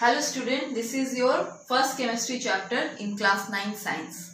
Hello student, this is your first chemistry chapter in class 9 science.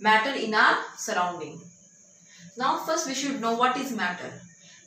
Matter in our surrounding. Now first we should know what is matter.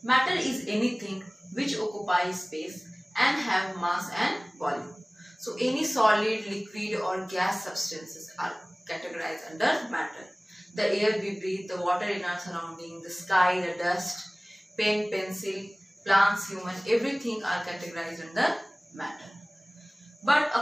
Matter is anything which occupies space and have mass and volume. So any solid, liquid or gas substances are categorized under matter. The air we breathe, the water in our surrounding, the sky, the dust, pen, pencil, plants, human, everything are categorized under matter.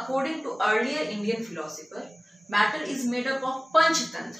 According to earlier Indian philosopher, matter is made up of Panchatantra.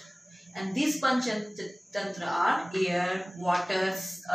And these Panchatantra are air, water,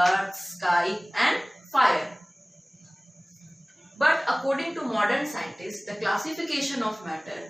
earth, sky and fire. But according to modern scientists, the classification of matter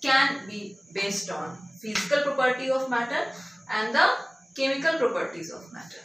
can be based on physical property of matter and the chemical properties of matter.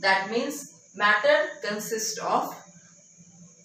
That means matter consists of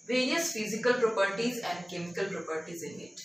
various physical properties and chemical properties in it.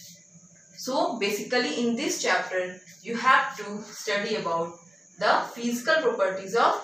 So basically in this chapter you have to study about the physical properties of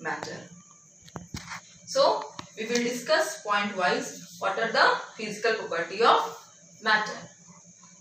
matter. So we will discuss point wise what are the physical property of matter.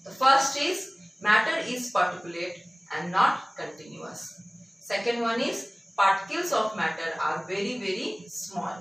The first is matter is particulate and not continuous. Second one is particles of matter are very very small.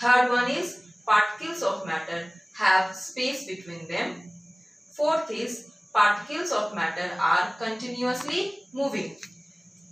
Third one is particles of matter have space between them. Fourth is particles of matter are continuously moving.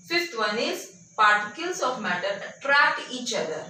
Fifth one is particles of matter attract each other.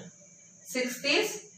Sixth is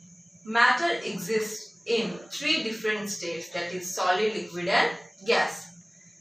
matter exists in three different states that is solid, liquid and gas.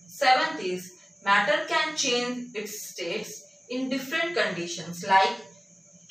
Seventh is matter can change its states in different conditions like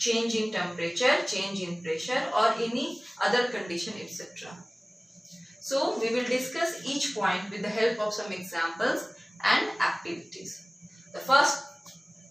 change in temperature, change in pressure or any other condition etc. So we will discuss each point with the help of some examples and activities. The first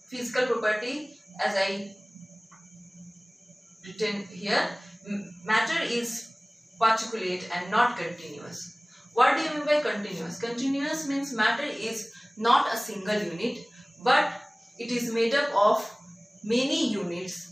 physical property as I written here matter is particulate and not continuous. What do you mean by continuous? Continuous means matter is not a single unit but it is made up of many units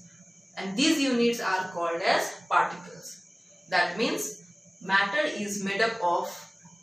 and these units are called as particles. That means matter is made up of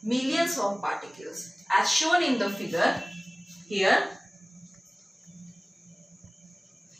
millions of particles as shown in the figure here.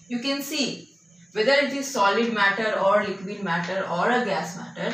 You can see whether it is solid matter or liquid matter or a gas matter,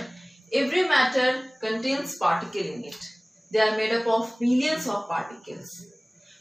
every matter contains particle in it. They are made up of millions of particles.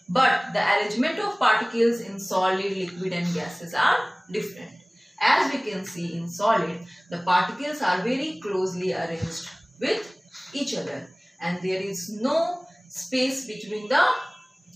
But the arrangement of particles in solid, liquid and gases are different. As we can see in solid, the particles are very closely arranged with each other and there is no space between the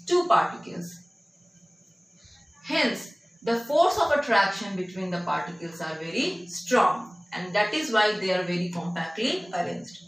two particles. Hence, the force of attraction between the particles are very strong and that is why they are very compactly arranged.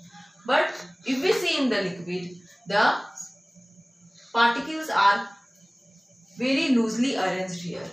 But if we see in the liquid, the particles are very loosely arranged here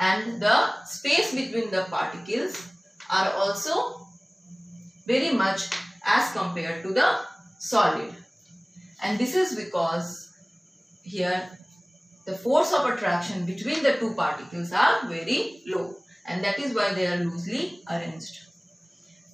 and the space between the particles are also very much as compared to the solid and this is because here the force of attraction between the two particles are very low and that is why they are loosely arranged.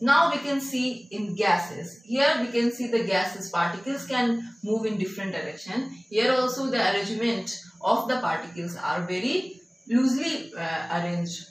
Now we can see in gases. Here we can see the gases particles can move in different direction. Here also the arrangement of the particles are very loosely uh, arranged.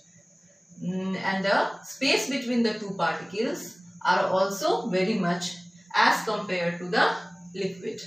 Mm, and the space between the two particles are also very much as compared to the liquid.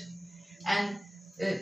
And uh,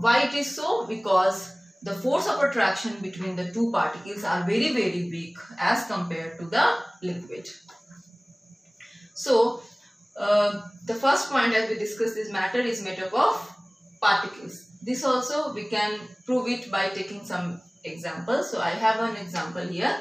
why it is so? Because the force of attraction between the two particles are very very big as compared to the liquid. So uh, the first point as we discussed is matter is made up of particles. This also we can prove it by taking some example. So I have an example here.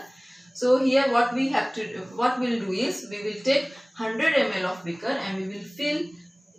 So here what we have to do, what we'll do is we will take 100 ml of beaker and we will fill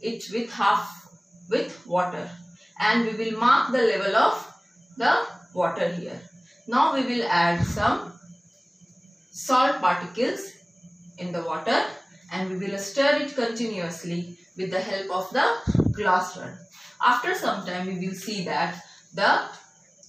it with half with water and we will mark the level of the water here. Now we will add some salt particles in the water and we will stir it continuously with the help of the glass rod. After some time we will see that the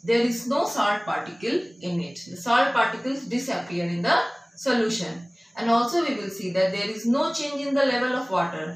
there is no salt particle in it. The salt particles disappear in the solution. And also we will see that there is no change in the level of water.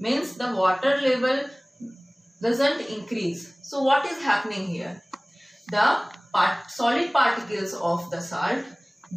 means the water level doesn't increase. So what is happening here? The part, solid particles of the salt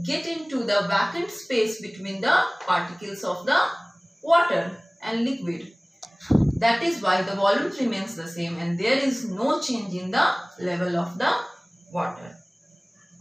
get into the vacant space between the particles of the water and liquid. That is why the volume remains the same and there is no change in the level of the water.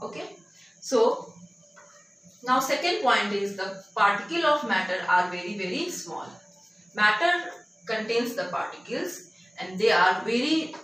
Okay. So, now second point is the particle of matter are very very small. Matter contains the particles and they are very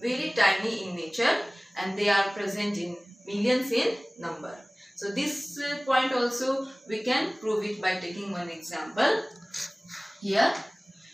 very tiny in nature and they are present in millions in number. So this uh, point also we can prove it by taking one example. Here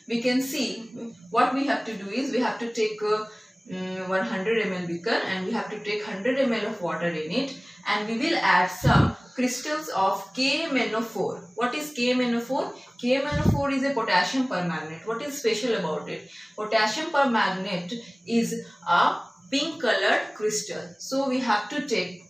we can see what we have to do is we have to take a um, 100 ml beaker and we have to take 100 ml of water in it and we will add some crystals of KMnO4. What is KMnO4? KMnO4 is a potassium permanganate. What is special about it? Potassium permanganate is a pink colored crystal. So we have to take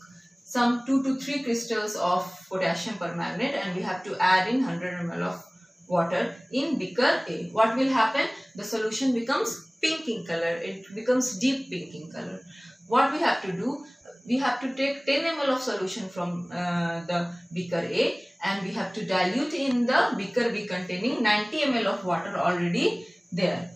some 2 to 3 crystals of potassium permanganate and we have to add in 100 ml of water in beaker A. What will happen? The solution becomes pink in color. It becomes deep pink in color. What we have to do? We have to take 10 ml of solution from uh, the beaker A and we have to dilute in the beaker B containing 90 ml of water already there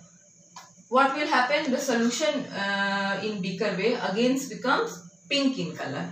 what will happen the solution uh, in beaker way again becomes pink in color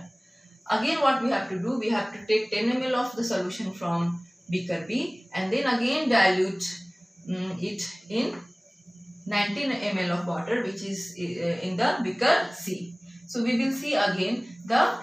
again what we have to do we have to take 10 ml of the solution from beaker B and then again dilute um, it in 19 ml of water which is uh, in the beaker C. So we will see again the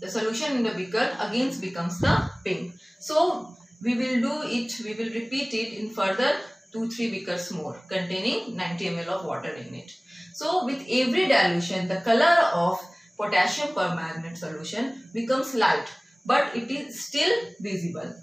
the solution in the beaker again becomes the pink so we will do it we will repeat it in further 2-3 beakers more containing 90 ml of water in it. So with every dilution the color of potassium permanganate solution becomes light but it is still visible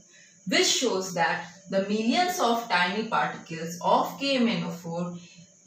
which shows that the millions of tiny particles of KMnO4 um,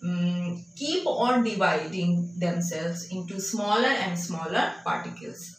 mm, keep on dividing themselves into smaller and smaller particles.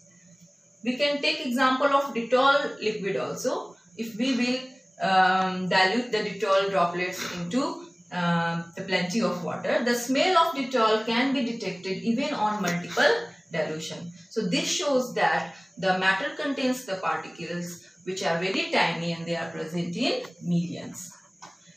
We can take example of Dettol liquid also. If we will um, dilute the Dettol droplets into um, the plenty of water. The smell of Dettol can be detected even on multiple dilution. So this shows that the matter contains the particles which are very tiny and they are present in millions.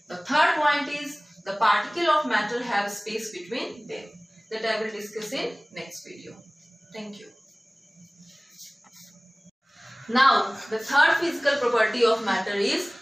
The third point is the particle of matter have space between them that I will discuss in next video. Thank you. Now the third physical property of matter is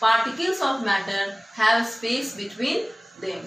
particles of matter have space between them.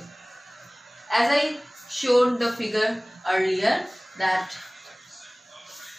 As I showed the figure earlier that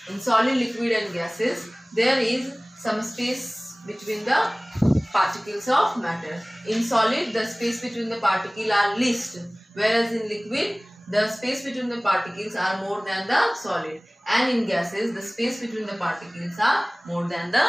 in solid, liquid and gases there is some space between the particles of matter. In solid the space between the particles are least whereas in liquid the space between the particles are more than the solid and in gases the space between the particles are more than the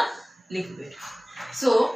liquid. So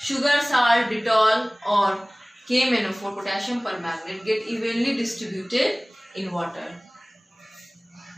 sugar, salt, Dettol or KMnO4 potassium permanganate get evenly distributed in water.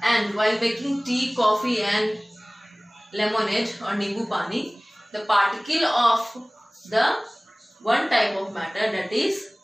And while making tea, coffee and lemonade or nimbu pani, the particle of the one type of matter that is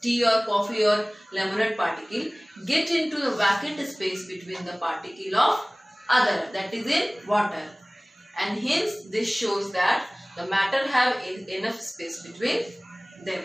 tea or coffee or lemonade particle get into the vacant space between the particle of other that is in water and hence this shows that the matter have enough space between them.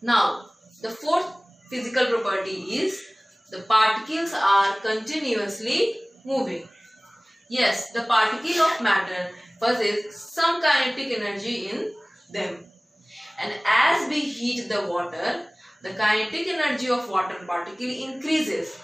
Now, the fourth physical property is the particles are continuously moving. Yes, the particle of matter possesses some kinetic energy in them. And as we heat the water, the kinetic energy of water particle increases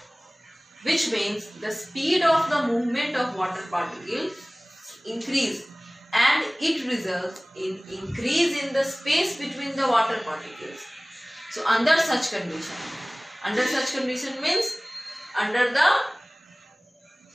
which means the speed of the movement of water particle increase and it results in increase in the space between the water particles. So under such condition, under such condition means under the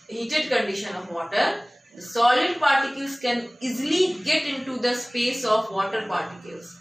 heated condition of water, the solid particles can easily get into the space of water particles.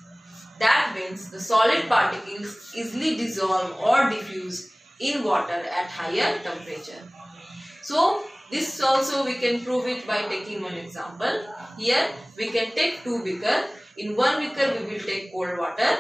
That means the solid particles easily dissolve or diffuse in water at higher temperature. So This also we can prove it by taking one example. Here we can take two beaker. In one beaker we will take cold water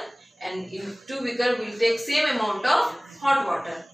and in two beaker we will take same amount of hot water.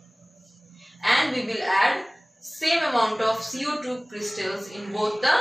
And we will add same amount of CO2 crystals in both the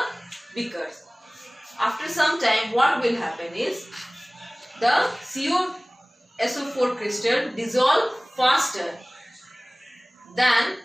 beakers. After some time what will happen is the CO SO4 crystal dissolve faster than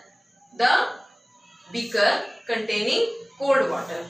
the beaker containing cold water.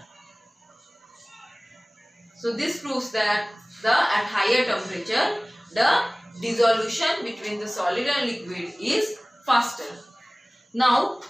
So this proves that the at higher temperature the dissolution between the solid and liquid is faster. Now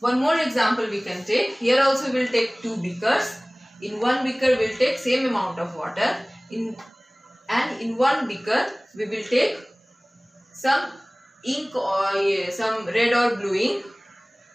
one more example we can take. Here also we will take two beakers. In one beaker we will take same amount of water. In and in one beaker we will take some ink or some red or blue ink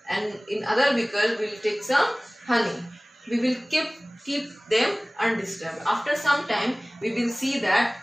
and in other beaker we will take some honey. We will keep keep them undisturbed. After some time we will see that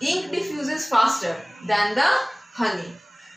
ink diffuses faster than the honey.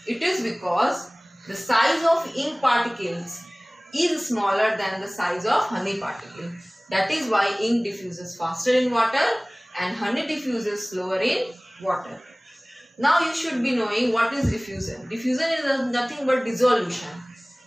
It is because the size of ink particles is smaller than the size of honey particle. That is why ink diffuses faster in water and honey diffuses slower in water. Now you should be knowing what is diffusion. Diffusion is nothing but dissolution.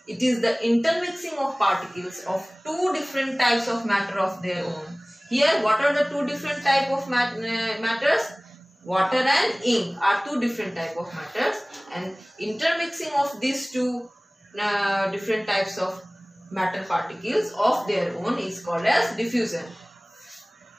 It is the intermixing of particles of two different types of matter of their own. Here what are the two different type of mat uh, matters? Water and ink are two different type of matters and intermixing of these two uh, different types of matter particles of their own is called as diffusion.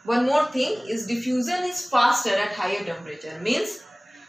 One more thing is diffusion is faster at higher temperature means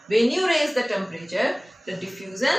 when you raise the temperature the diffusion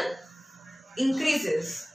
increases.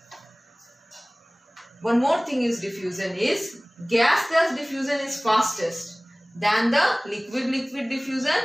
One more thing is diffusion is gas gas diffusion is fastest than the liquid liquid diffusion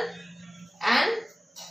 and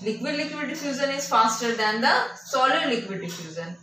liquid liquid diffusion is faster than the solid liquid diffusion.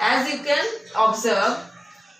As you can observe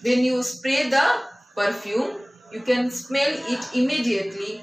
when you spray the perfume you can smell it immediately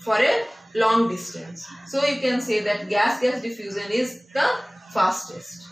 for a long distance. So you can say that gas-gas diffusion is the fastest.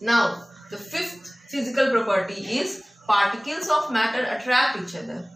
Now the fifth physical property is particles of matter attract each other.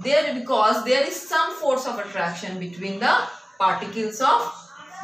There because there is some force of attraction between the particles of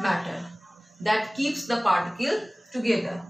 matter that keeps the particle together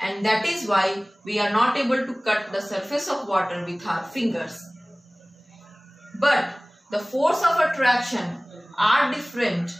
and that is why we are not able to cut the surface of water with our fingers. But the force of attraction are different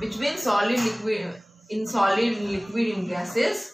between solid liquid in solid liquid in gases.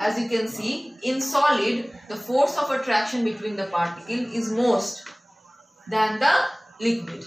As you can see in solid the force of attraction between the particle is most than the liquid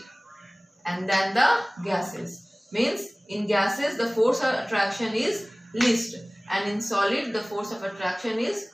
and then the gases means in gases the force of attraction is least and in solid the force of attraction is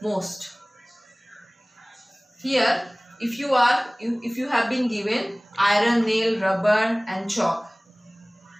most. Here if you are if you have been given iron nail, rubber and chalk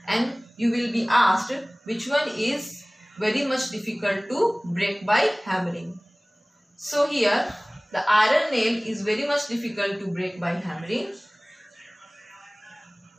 and you will be asked which one is very much difficult to break by hammering. So here the iron nail is very much difficult to break by hammering.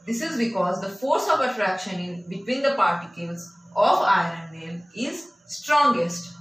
This is because the force of attraction in between the particles of iron nail is strongest.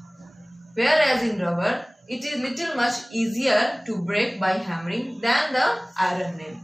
Whereas in rubber, it is little much easier to break by hammering than the iron nail.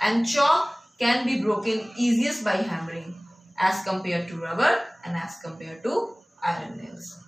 And chalk can be broken easiest by hammering as compared to rubber and as compared to iron nails.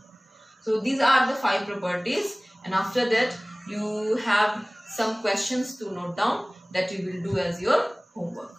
So these are the five properties and after that you have some questions to note down that you will do as your homework.